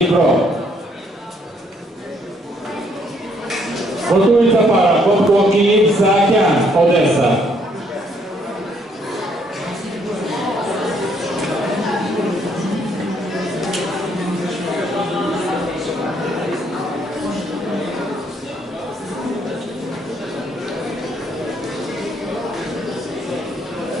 Дніпро. Готується пара Бобко Київ, Саакян, Одеса.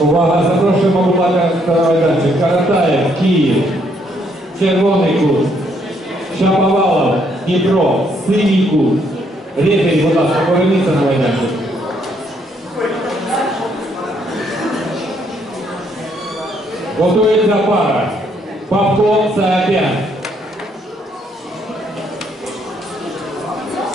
Увага, запрошуємо Булата Старовайданчик. Каратаєв, Київ, Червоний кут, Шаповалов, Дніпро, Синій кут. Рефері, будь ласка, поверніться на майданчик. Готується пара. Павко Саакян.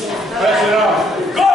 Vai, Serão.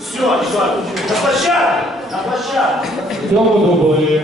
Все, Иван, на площадку! На площадку! Цьому дублі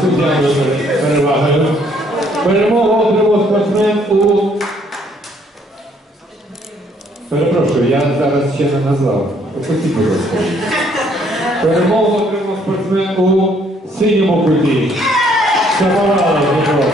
суддями перевагою. Перемогу отримав спортсмен у... Перепрошую, я зараз ще не назвав. Опустіть, будь ласка. Перемогу отримав спортсмен у синьому куті. Шаповалов, Дмитро.